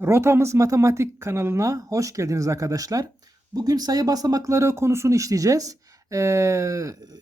Rotamız Matematik kanalına hoş geldiniz arkadaşlar. Bugün sayı basamakları konusunu işleyeceğiz. Ee,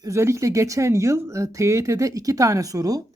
özellikle geçen yıl e, TYT'de iki tane soru,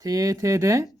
TYT'de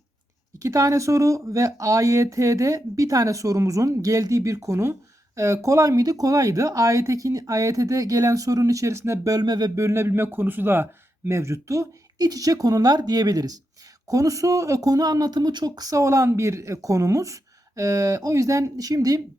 iki tane soru ve AYT'de bir tane sorumuzun geldiği bir konu. Ee, kolay mıydı? Kolaydı. AYT'kin, AYT'de gelen sorunun içerisinde bölme ve bölünebilme konusu da mevcuttu. İç içe konular diyebiliriz. Konusu, e, konu anlatımı çok kısa olan bir e, konumuz. Ee, o yüzden şimdi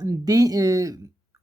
de, e,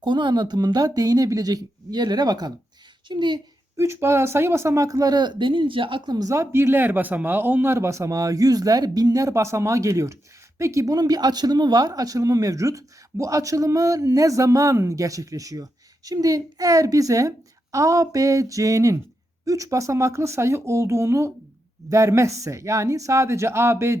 konu anlatımında değinebilecek yerlere bakalım. Şimdi 3 sayı basamakları denince aklımıza birler basamağı, onlar basamağı, yüzler, binler basamağı geliyor. Peki bunun bir açılımı var, açılımı mevcut. Bu açılımı ne zaman gerçekleşiyor? Şimdi eğer bize A, B, C'nin 3 basamaklı sayı olduğunu vermezse yani sadece A, B,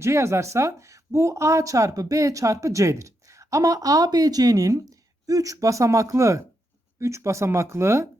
C yazarsa bu A çarpı B çarpı C'dir. Ama A, B, C'nin 3 basamaklı 3 basamaklı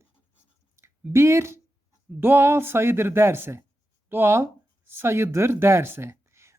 bir doğal sayıdır derse doğal sayıdır derse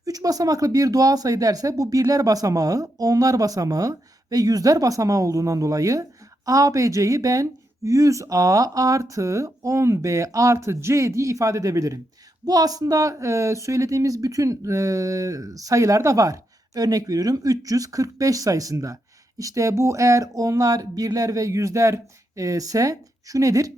3 basamaklı bir doğal sayı derse bu birler basamağı, onlar basamağı ve yüzler basamağı olduğundan dolayı ABC'yi ben 100A artı 10B artı C diye ifade edebilirim. Bu aslında e, söylediğimiz bütün e, sayılarda var. Örnek veriyorum 345 sayısında. İşte bu eğer onlar, birler ve yüzler e, ise şu nedir?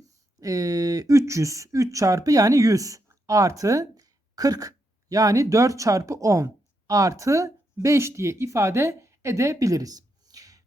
E, 300. 3 çarpı yani 100 artı 40 yani 4 çarpı 10 artı 5 diye ifade edebiliriz.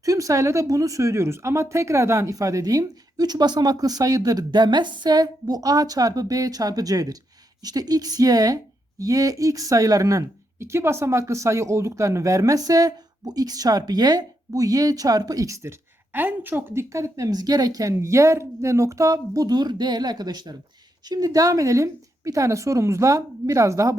Tüm sayılarda bunu söylüyoruz ama tekrardan ifade edeyim. 3 basamaklı sayıdır demezse bu a çarpı b çarpı c'dir. İşte x, y, y, x sayılarının iki basamaklı sayı olduklarını vermezse bu x çarpı y, bu y çarpı x'tir. En çok dikkat etmemiz gereken yer ve nokta budur değerli arkadaşlarım. Şimdi devam edelim. Bir tane sorumuzla biraz daha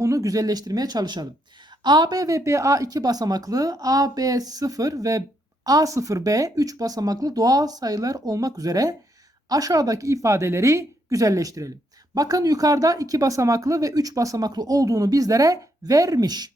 bunu güzelleştirmeye çalışalım. AB ve BA iki basamaklı, AB 0 ve A0B 3 basamaklı doğal sayılar olmak üzere aşağıdaki ifadeleri güzelleştirelim. Bakın yukarıda 2 basamaklı ve 3 basamaklı olduğunu bizlere vermiş.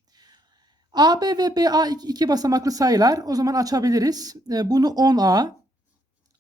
AB ve BA 2 basamaklı sayılar o zaman açabiliriz. E, bunu 10A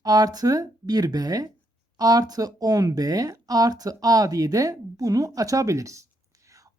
artı 1B artı 10B artı A diye de bunu açabiliriz.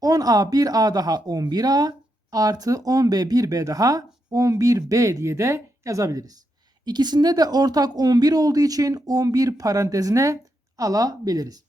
10A 1A daha 11A artı 10B 1B daha 11B diye de yazabiliriz. İkisinde de ortak 11 olduğu için 11 parantezine alabiliriz.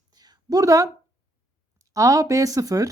Burada A, B0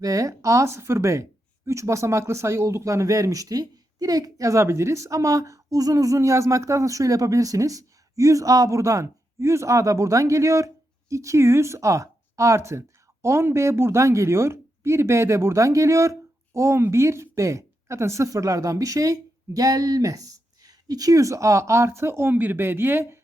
ve A0B 3 basamaklı sayı olduklarını vermişti. Direkt yazabiliriz ama uzun uzun yazmakta şöyle yapabilirsiniz. 100A buradan, 100A da buradan geliyor. 200A artı 10B buradan geliyor. 1B de buradan geliyor. 11B. Zaten sıfırlardan bir şey gelmez. 200A artı 11B diye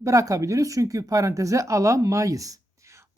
bırakabiliriz. Çünkü paranteze alamayız.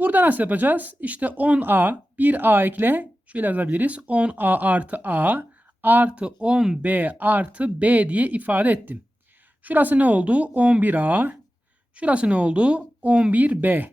Burada nasıl yapacağız? İşte 10A 1A ekle. Şöyle yazabiliriz. 10A artı A artı 10B artı B diye ifade ettim. Şurası ne oldu? 11A. Şurası ne oldu? 11B.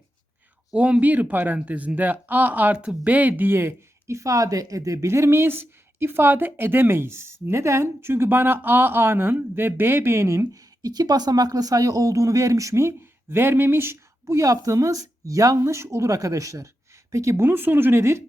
11 parantezinde A artı B diye ifade edebilir miyiz? İfade edemeyiz. Neden? Çünkü bana AA'nın ve BB'nin iki basamaklı sayı olduğunu vermiş mi? Vermemiş. Bu yaptığımız yanlış olur arkadaşlar. Peki bunun sonucu nedir?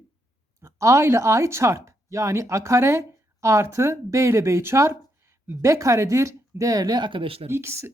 A ile A'yı çarp. Yani A kare artı B ile B'yi çarp. B karedir değerli arkadaşlar. X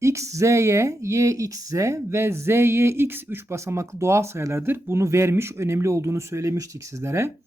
X, Z'ye, Y, X, Z ve Z, Y, X 3 basamaklı doğal sayılardır. Bunu vermiş, önemli olduğunu söylemiştik sizlere.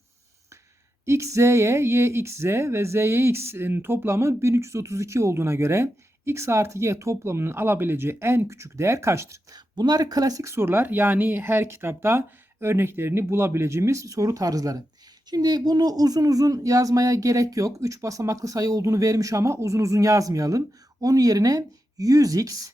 X, Z, Y, Y, X, Z ve Z, Y, X'in toplamı 1332 olduğuna göre X artı Y toplamının alabileceği en küçük değer kaçtır? Bunlar klasik sorular. Yani her kitapta örneklerini bulabileceğimiz soru tarzları. Şimdi bunu uzun uzun yazmaya gerek yok. 3 basamaklı sayı olduğunu vermiş ama uzun uzun yazmayalım. Onun yerine 100x,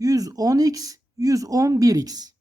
110x, 111x.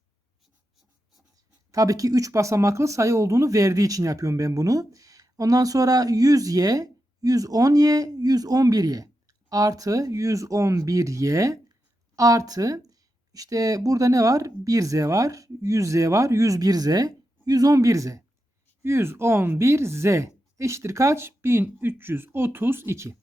Tabii ki 3 basamaklı sayı olduğunu verdiği için yapıyorum ben bunu. Ondan sonra 100y, 110y, 111y artı 111y artı işte burada ne var? 1z var, 100z var, 101z, 111z. 111z eşittir kaç? 1332.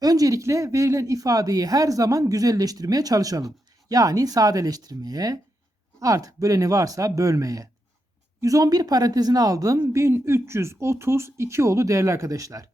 Öncelikle verilen ifadeyi her zaman güzelleştirmeye çalışalım. Yani sadeleştirmeye, artık böleni varsa bölmeye. 111 parantezine aldım. 1332 oldu değerli arkadaşlar.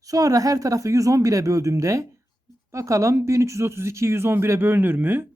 Sonra her tarafı 111'e böldüğümde bakalım 1332 111'e bölünür mü?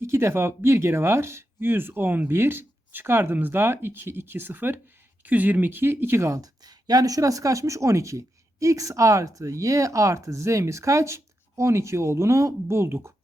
2 defa bir kere var. 111 çıkardığımızda 2 2 0 222 2 kaldı. Yani şurası kaçmış? 12. X artı Y artı Z'miz kaç? 12 olduğunu bulduk.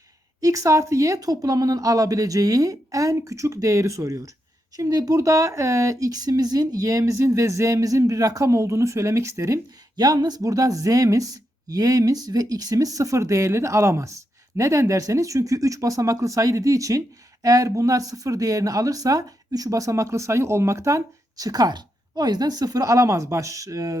X artı Y toplamının alabileceği en küçük değeri soruyor. Şimdi burada e, X'imizin, Y'mizin ve Z'mizin bir rakam olduğunu söylemek isterim. Yalnız burada Z'miz, Y'miz ve X'imiz sıfır değerleri alamaz. Neden derseniz çünkü 3 basamaklı sayı dediği için eğer bunlar sıfır değerini alırsa 3 basamaklı sayı olmaktan çıkar. O yüzden sıfırı alamaz baş e,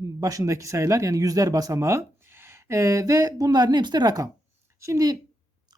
başındaki sayılar yani yüzler basamağı. E, ve bunların hepsi de rakam. Şimdi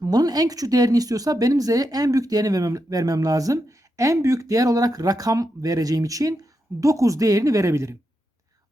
bunun en küçük değerini istiyorsa benim Z'ye en büyük değerini vermem, vermem lazım. En büyük değer olarak rakam vereceğim için 9 değerini verebilirim.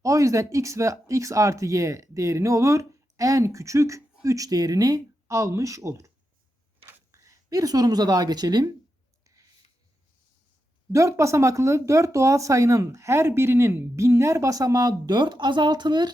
O yüzden x ve x artı y değeri ne olur? En küçük 3 değerini almış olur. Bir sorumuza daha geçelim. 4 basamaklı 4 doğal sayının her birinin binler basamağı 4 azaltılır,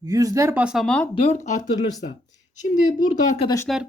yüzler basamağı 4 arttırılırsa. Şimdi burada arkadaşlar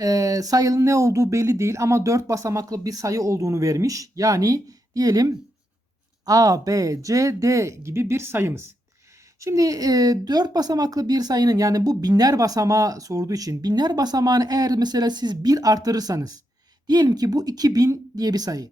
e, sayının ne olduğu belli değil ama 4 basamaklı bir sayı olduğunu vermiş. Yani diyelim A, B, C, D gibi bir sayımız. Şimdi e, 4 basamaklı bir sayının yani bu binler basamağı sorduğu için binler basamağını eğer mesela siz 1 artırırsanız diyelim ki bu 2000 diye bir sayı.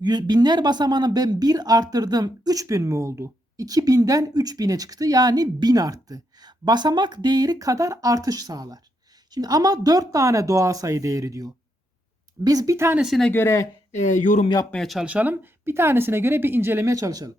Yüz, binler basamağını ben 1 arttırdım 3000 mi oldu? 2000'den 3000'e çıktı yani 1000 arttı. Basamak değeri kadar artış sağlar. Şimdi ama 4 tane doğal sayı değeri diyor. Biz bir tanesine göre e, yorum yapmaya çalışalım. Bir tanesine göre bir incelemeye çalışalım.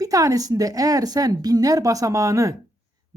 Bir tanesinde eğer sen binler basamağını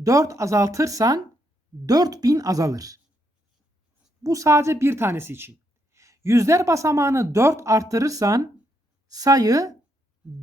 4 azaltırsan 4000 azalır. Bu sadece bir tanesi için. Yüzler basamağını 4 arttırırsan sayı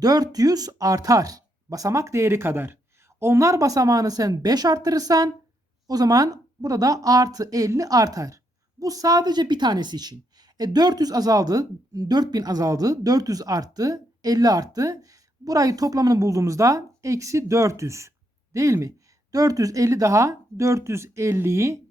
400 artar. Basamak değeri kadar. Onlar basamağını sen 5 arttırırsan o zaman burada artı 50 artar. Bu sadece bir tanesi için. E 400 azaldı, 4000 azaldı, 400 arttı, 50 arttı. Burayı toplamını bulduğumuzda eksi 400 değil mi? 450 daha 450'yi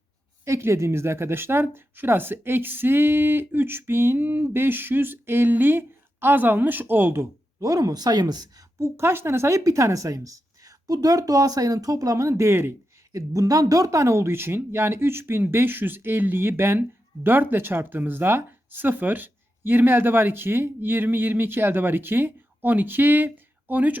eklediğimizde arkadaşlar şurası eksi 3550 azalmış oldu. Doğru mu? Sayımız. Bu kaç tane sayı? Bir tane sayımız. Bu 4 doğal sayının toplamının değeri. E bundan 4 tane olduğu için yani 3550'yi ben 4 ile çarptığımızda 0, 20 elde var 2, 20, 22 elde var 2, 12, 13,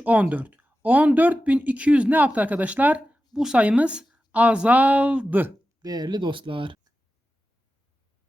14. 14.200 ne yaptı arkadaşlar? Bu sayımız azaldı değerli dostlar.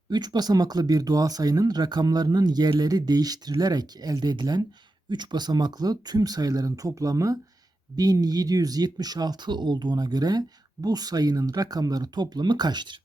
3 basamaklı bir doğal sayının rakamlarının yerleri değiştirilerek elde edilen 3 basamaklı tüm sayıların toplamı 1776 olduğuna göre bu sayının rakamları toplamı kaçtır?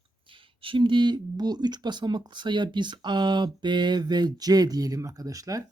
Şimdi bu 3 basamaklı sayıya biz A, B ve C diyelim arkadaşlar.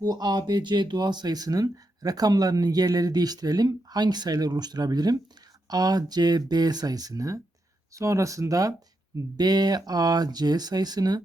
Bu A, B, C doğal sayısının rakamlarının yerleri değiştirelim. Hangi sayılar oluşturabilirim? A, C, B sayısını. Sonrasında B, A, C sayısını.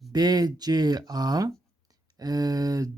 B, C, A, e,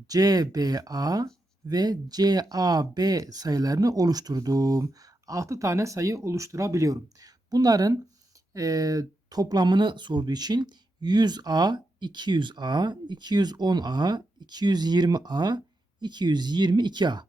C, B, A ve C, A, B sayılarını oluşturdum. 6 tane sayı oluşturabiliyorum. Bunların e, toplamını sorduğu için 100A, 200A, 210A, 220A, 222A.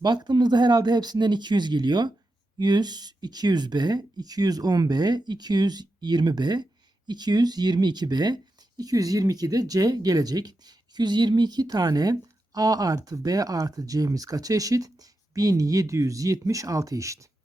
Baktığımızda herhalde hepsinden 200 geliyor. 100, 200B, 210B, 220B, 222B, 222 de C gelecek. 222 tane A artı B artı C'miz kaça eşit? 1776 eşit.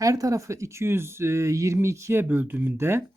Her tarafı 222'ye böldüğümde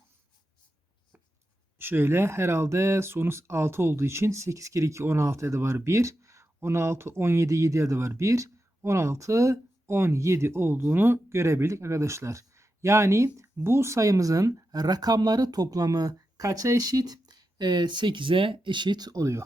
şöyle herhalde sonu 6 olduğu için 8 kere 2 16 elde var 1. 16 17 7 elde var 1. 16 17 olduğunu görebildik arkadaşlar. Yani bu sayımızın rakamları toplamı kaça eşit? 8'e ee, eşit oluyor.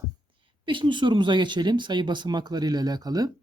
Beşinci sorumuza geçelim. Sayı basamakları ile alakalı.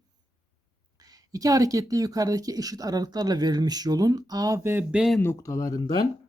İki harekette yukarıdaki eşit aralıklarla verilmiş yolun A ve B noktalarından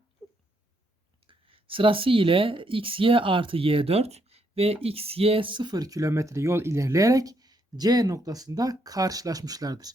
sırası ile x, y artı y4 ve x, y 0 kilometre yol ilerleyerek C noktasında karşılaşmışlardır.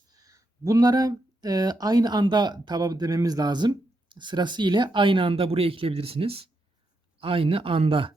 Bunlara e, aynı anda tamam dememiz lazım. Sırası ile aynı anda buraya ekleyebilirsiniz. Aynı anda.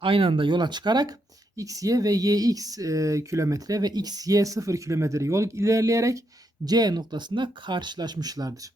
Aynı anda yola çıkarak x, y ve y x e, kilometre ve x, y 0 kilometre yol ilerleyerek C noktasında karşılaşmışlardır.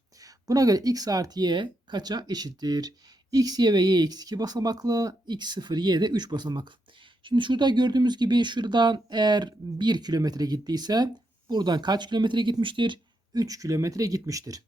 Buna göre x artı y kaça eşittir? x, y ve y x 2 basamaklı, x 0, y de 3 basamaklı. Şimdi şurada gördüğümüz gibi şuradan eğer 1 kilometre gittiyse buradan kaç kilometre gitmiştir? 3 kilometre gitmiştir.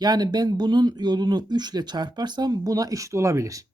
Yani ben bunun yolunu 3 ile çarparsam buna eşit olabilir.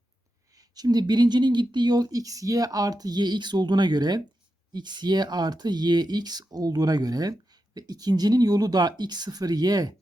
Şimdi birincinin gittiği yol x, y artı y x olduğuna göre x, y artı y x olduğuna göre ve ikincinin yolu da x 0 y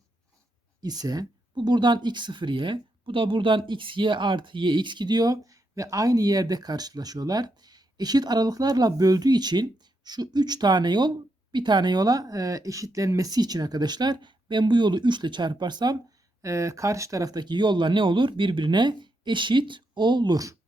ise bu buradan x 0 y bu da buradan x, y artı y x gidiyor ve aynı yerde karşılaşıyorlar. Eşit aralıklarla böldüğü için şu 3 tane yol bir tane yola e, eşitlenmesi için arkadaşlar ben bu yolu 3 ile çarparsam e, karşı taraftaki yolla ne olur? Birbirine eşit olur.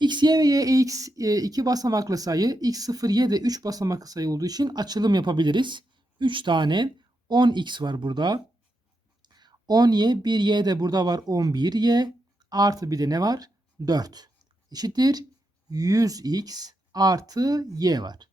X, Y ve Y, X e, iki basamaklı sayı. X, 0, Y de 3 basamaklı sayı olduğu için açılım yapabiliriz. 3 tane 10X var burada. 10Y, 1Y de burada var 11Y. Artı bir de ne var? 4. Eşittir 100X artı Y var.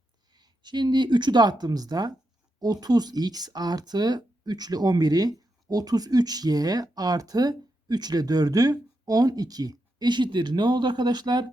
Şimdi 3'ü dağıttığımızda 30X artı 3 ile 11'i 33Y artı 3 ile 4'ü 12 eşittir ne oldu arkadaşlar?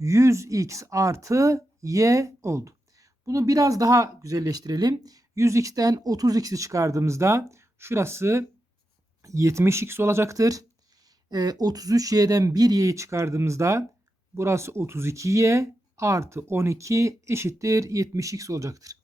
100x artı y oldu. Bunu biraz daha güzelleştirelim. 100x'ten 30x'i çıkardığımızda şurası 70x olacaktır. E, 33y'den 1y'yi çıkardığımızda burası 32y artı 12 eşittir 70x olacaktır.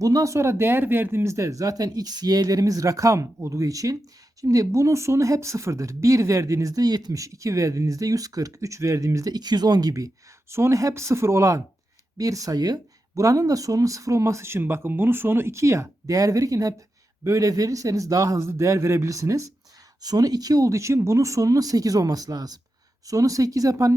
Bundan sonra değer verdiğimizde zaten x, y'lerimiz rakam olduğu için Şimdi bunun sonu hep sıfırdır. 1 verdiğinizde 70, 2 verdiğinizde 140, 3 verdiğimizde 210 gibi. Sonu hep sıfır olan bir sayı. Buranın da sonunun sıfır olması için bakın bunun sonu 2 ya. Değer verirken hep böyle verirseniz daha hızlı değer verebilirsiniz. Sonu 2 olduğu için bunun sonunun 8 olması lazım. Sonu 8 yapan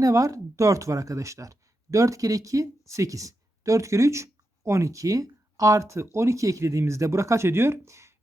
ne var? 4 var arkadaşlar. 4 kere 2 8. 4 kere 3 12 artı 12 eklediğimizde bura kaç ediyor?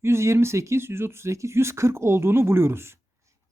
128, 138, 140 olduğunu buluyoruz.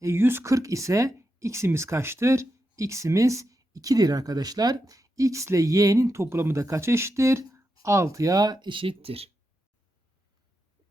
E 140 ise x'imiz kaçtır? x'imiz 2'dir arkadaşlar. x ile y'nin toplamı da kaç eşittir? 6'ya eşittir.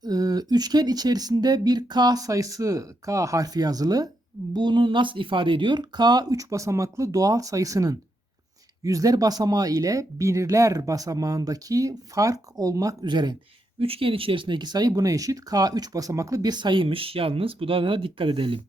Ee, üçgen içerisinde bir k sayısı k harfi yazılı. Bunu nasıl ifade ediyor? k 3 basamaklı doğal sayısının yüzler basamağı ile birler basamağındaki fark olmak üzere Üçgen içerisindeki sayı buna eşit. K 3 basamaklı bir sayıymış yalnız. Bu da, da dikkat edelim.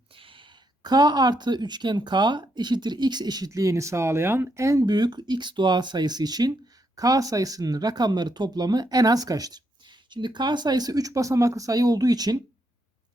K artı üçgen K eşittir X eşitliğini sağlayan en büyük X doğal sayısı için K sayısının rakamları toplamı en az kaçtır? Şimdi K sayısı 3 basamaklı sayı olduğu için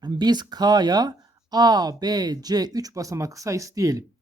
biz K'ya A, B, C 3 basamaklı sayısı diyelim.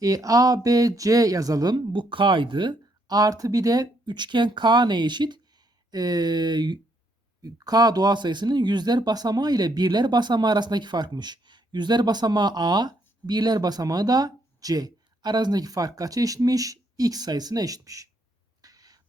E, A, B, C yazalım. Bu K'ydı. Artı bir de üçgen K ne eşit? E, K doğal sayısının yüzler basamağı ile birler basamağı arasındaki farkmış. Yüzler basamağı A, birler basamağı da C. Arasındaki fark kaça eşitmiş? X sayısına eşitmiş.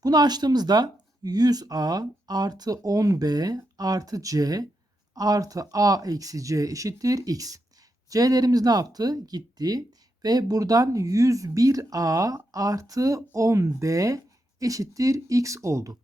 Bunu açtığımızda 100A artı 10B artı C artı A eksi C eşittir X. C'lerimiz ne yaptı? Gitti. Ve buradan 101A artı 10B eşittir X oldu.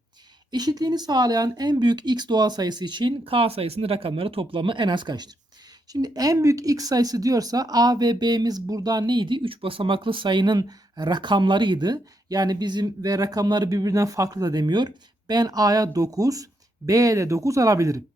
Eşitliğini sağlayan en büyük x doğal sayısı için k sayısının rakamları toplamı en az kaçtır? Şimdi en büyük x sayısı diyorsa a ve b'miz burada neydi? 3 basamaklı sayının rakamlarıydı. Yani bizim ve rakamları birbirinden farklı da demiyor. Ben a'ya 9, b'ye de 9 alabilirim.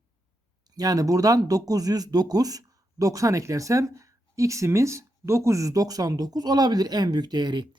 Yani buradan 909, 90 eklersem x'imiz 999 olabilir en büyük değeri.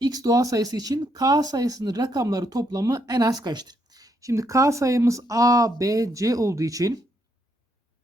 X doğal sayısı için K sayısının rakamları toplamı en az kaçtır? Şimdi K sayımız A, B, C olduğu için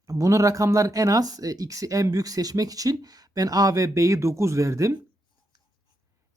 bunun rakamların en az e, X'i en büyük seçmek için ben A ve B'yi 9 verdim.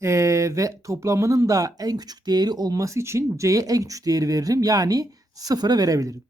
E, ve toplamının da en küçük değeri olması için C'ye en küçük değeri veririm. Yani 0'ı verebilirim.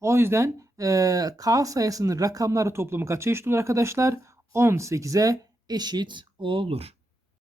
O yüzden e, K sayısının rakamları toplamı kaça eşit olur arkadaşlar? 18'e eşit olur.